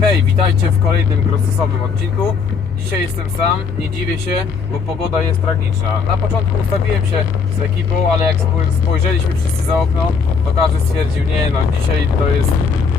Hej, witajcie w kolejnym grossosowym odcinku. Dzisiaj jestem sam, nie dziwię się, bo pogoda jest tragiczna. Na początku ustawiłem się z ekipą, ale jak spoj- spojrzeliśmy wszyscy za okno, to każdy stwierdził, nie no, dzisiaj to jest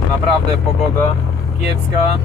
naprawdę pogoda kiepska.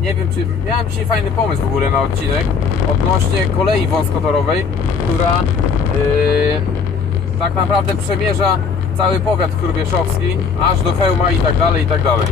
Nie wiem, czy miałem dzisiaj fajny pomysł w ogóle na odcinek odnośnie kolei wąskotorowej, która yy, tak naprawdę przemierza cały powiat chrubieszowski, aż do Chełma i tak dalej, i tak dalej.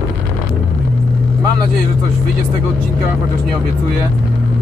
Mam nadzieję, że coś wyjdzie z tego odcinka, chociaż nie obiecuję.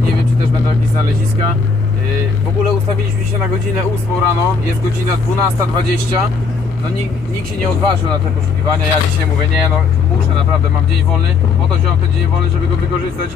Nie wiem, czy też będą jakieś znaleziska. Yy, W ogóle ustawiliśmy się na godzinę 8 rano, jest godzina 12.20. No nikt, nikt się nie odważył na te poszukiwania. Ja dzisiaj mówię, nie no, muszę naprawdę, mam dzień wolny. Po to wziąłem ten dzień wolny, żeby go wykorzystać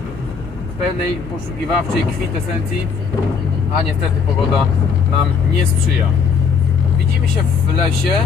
w pełnej poszukiwawczej kwintesencji. A niestety pogoda nam nie sprzyja. Widzimy się w lesie.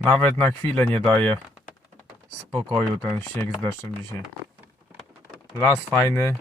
Nawet na chwilę nie daje spokoju ten śnieg z deszczem dzisiaj. Las fajny,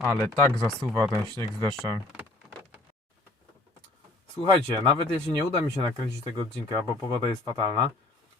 ale tak zasuwa ten śnieg z deszczem. Słuchajcie, nawet jeśli nie uda mi się nakręcić tego odcinka, bo pogoda jest fatalna,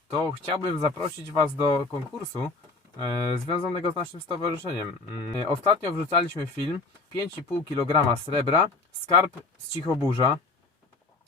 to chciałbym zaprosić Was do konkursu e, związanego z naszym stowarzyszeniem. Mm, ostatnio wrzucaliśmy film 5,5 kg srebra, skarb z Cichoburza,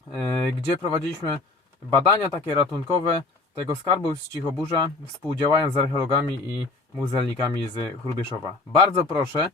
e, gdzie prowadziliśmy badania takie ratunkowe tego skarbu z Cichoburza, współdziałając z archeologami i muzealnikami z Chrubieszowa. Bardzo proszę,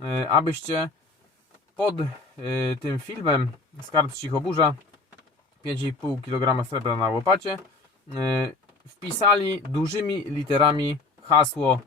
e, abyście pod e, tym filmem Skarb z Cichoburza 5,5 kg srebra na łopacie e, wpisali dużymi literami hasło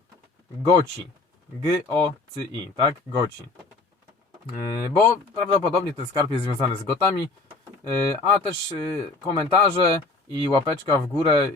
GOCI. G-O-C-I, tak? GOCI. E, Bo prawdopodobnie ten skarb jest związany z gotami, a też komentarze i łapeczka w górę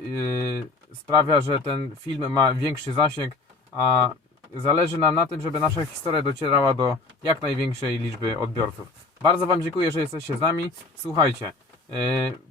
sprawia, że ten film ma większy zasięg, a zależy nam na tym, żeby nasza historia docierała do jak największej liczby odbiorców. Bardzo Wam dziękuję, że jesteście z nami. Słuchajcie, e,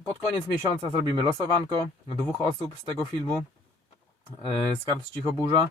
pod koniec miesiąca zrobimy losowanko dwóch osób z tego filmu e, z kart Cichoburza.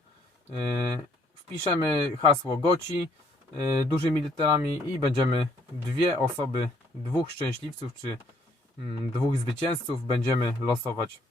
E, Wpiszemy hasło GOCI dużymi literami i będziemy dwie osoby, dwóch szczęśliwców czy mm, dwóch zwycięzców będziemy losować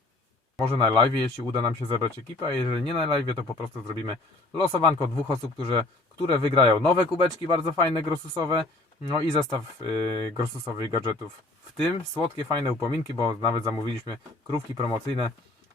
może na live, jeśli uda nam się zebrać ekipę, a jeżeli nie na live, to po prostu zrobimy losowanko dwóch osób, które, które wygrają nowe kubeczki bardzo fajne, grosusowe, no i zestaw y, grosusowych gadżetów. W tym słodkie, fajne upominki, bo nawet zamówiliśmy krówki promocyjne,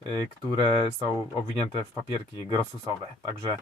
y, które są owinięte w papierki grosusowe. Także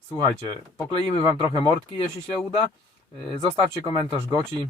słuchajcie, pokleimy Wam trochę mordki, jeśli się uda. Y, Zostawcie komentarz Goci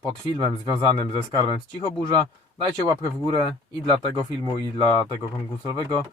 pod filmem związanym ze skarbem z Cichoburza. Dajcie łapkę w górę i dla tego filmu, i dla tego konkursowego.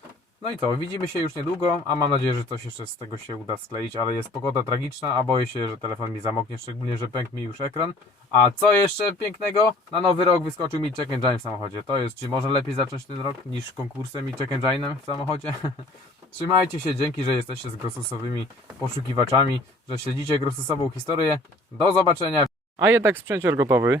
No i co, widzimy się już niedługo, a mam nadzieję, że coś jeszcze z tego się uda skleić, ale jest pogoda tragiczna, a boję się, że telefon mi zamoknie, szczególnie, że pękł mi już ekran. A co jeszcze pięknego? Na nowy rok wyskoczył mi check engine w samochodzie. To jest, czy może lepiej zacząć ten rok niż konkursem i check engine'em w samochodzie? Trzymajcie się, dzięki, że jesteście z grosusowymi poszukiwaczami, że śledzicie grosusową historię. Do zobaczenia. A jednak sprzęcior gotowy.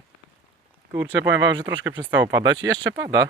Kurczę, powiem wam, że troszkę przestało padać. Jeszcze pada,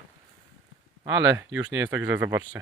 ale już nie jest tak źle, zobaczcie.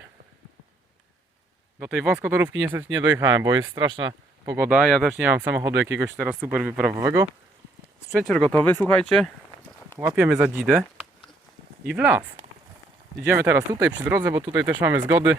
Do tej wąskotorówki niestety nie dojechałem, bo jest straszna pogoda. Ja też nie mam samochodu jakiegoś teraz super wyprawowego. Sprzęcior gotowy, słuchajcie. Łapiemy za dzidę i w las. Idziemy teraz tutaj przy drodze, bo tutaj też mamy zgody.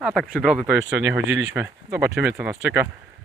A tak przy drodze to jeszcze nie chodziliśmy. Zobaczymy co nas czeka.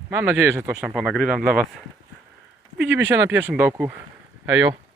Mam nadzieję, że coś tam ponagrywam dla Was. Widzimy się na pierwszym dołku. Hejo.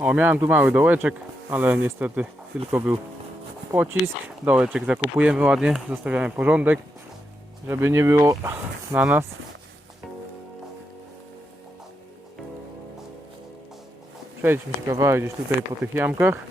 O, miałem tu mały dołeczek, ale niestety tylko był pocisk. Dołeczek zakopujemy ładnie, zostawiamy porządek, żeby nie było na nas. Przejdźmy się kawałek gdzieś tutaj po tych jamkach.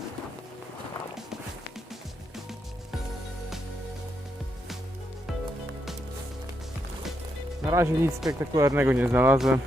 Na razie nic spektakularnego nie znalazłem.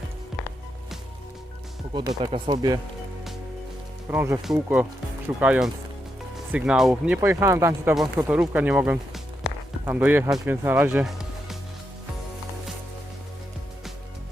Pogoda taka sobie krążę w kółko szukając sygnałów. Nie pojechałem tam, gdzie ta wąskotorówka, nie mogłem tam dojechać, więc na razie.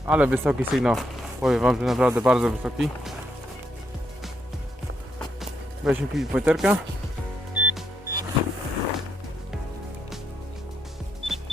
Ale wysoki sygnał, powiem Wam, że naprawdę bardzo wysoki. Weźmy pointerka.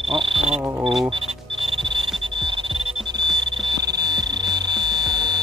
O, o, o.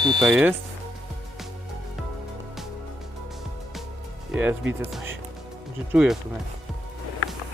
Tutaj jest. Jest, widzę coś. Czy czuję w sumie.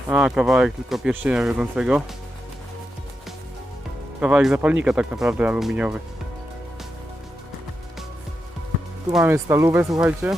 A, kawałek tylko pierścienia wiodącego. Kawałek zapalnika tak naprawdę aluminiowy. Tu mamy stalówę, słuchajcie.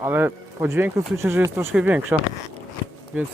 Ale po dźwięku słyszę, że jest troszkę większa. Więc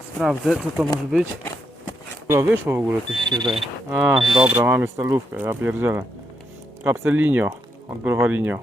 sprawdzę, co to może być. Chyba wyszło w ogóle, coś się wydaje. A, dobra, mamy stalówkę, ja pierdzielę. Capselinio od Browalinio.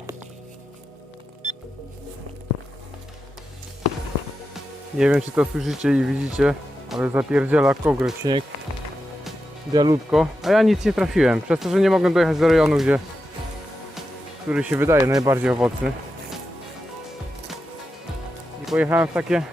Nie wiem, czy to słyszycie i widzicie, ale zapierdziela konkret śnieg. Bialutko. A ja nic nie trafiłem, przez to, że nie mogłem dojechać do rejonu, gdzie który się wydaje najbardziej owocny. I pojechałem w takie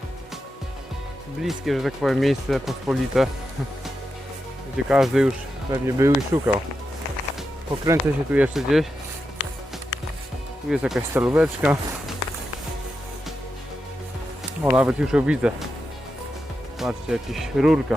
bliskie, że tak powiem, miejsce pospolite, gdzie każdy już pewnie był i szukał. Pokręcę się tu jeszcze gdzieś. Tu jest jakaś stalóweczka. O, nawet już ją widzę. Patrzcie, jakieś rurka.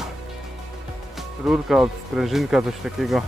Rurka od sprężynka, coś takiego.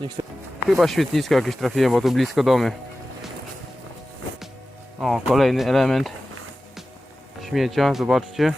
Nie chcę... Chyba świetnisko jakieś trafiłem, bo tu blisko domy. O, kolejny element śmiecia, zobaczcie.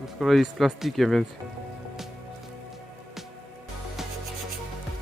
Tu z kolei z plastikiem, więc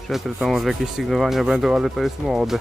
przetrę to może jakieś sygnowania będą, ale to jest młode.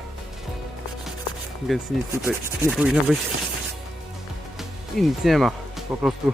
Więc nic tutaj nie powinno być. I nic nie ma. Po prostu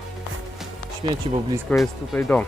śmieci, bo blisko jest tutaj dom.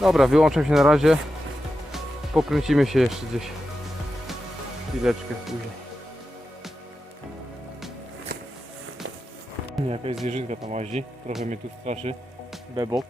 Dobra, wyłączam się na razie. Pokręcimy się jeszcze gdzieś. Chwileczkę później. Jakaś zwierzynka tam łazi. Trochę mnie tu straszy. Bebok.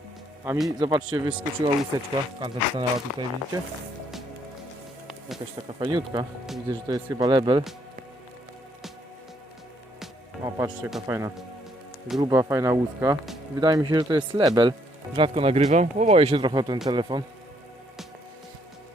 A mi, zobaczcie, wyskoczyła łuseczka. Kanta stanęła tutaj, widzicie? Jakaś taka fajniutka. Widzę, że to jest chyba lebel. O, patrzcie, jaka fajna. Gruba, fajna łuska. Wydaje mi się, że to jest lebel. Rzadko nagrywam, bo się trochę o ten telefon.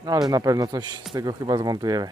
No ale na pewno coś z tego chyba zmontujemy.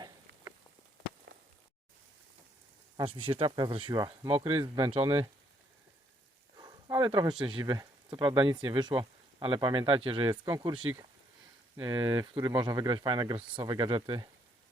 Aż mi się czapka zrosiła. Mokry, zmęczony, ale trochę szczęśliwy. Co prawda nic nie wyszło, ale pamiętajcie, że jest konkursik, yy, w którym można wygrać fajne gratisowe gadżety.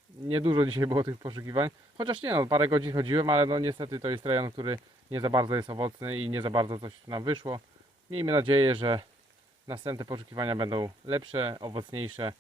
Niedużo dzisiaj było tych poszukiwań, chociaż nie no, parę godzin chodziłem, ale no niestety to jest rejon, który nie za bardzo jest owocny i nie za bardzo coś nam wyszło. Miejmy nadzieję, że następne poszukiwania będą lepsze, owocniejsze.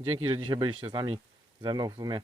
Dzięki, że dzisiaj byliście z nami, ze mną w sumie.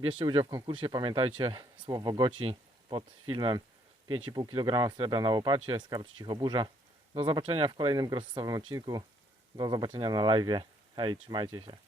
Bierzcie udział w konkursie, pamiętajcie słowo goci pod filmem 5,5 kg srebra na łopacie z kart Cichoburza. Do zobaczenia w kolejnym grososowym odcinku. Do zobaczenia na live. Hej, trzymajcie się.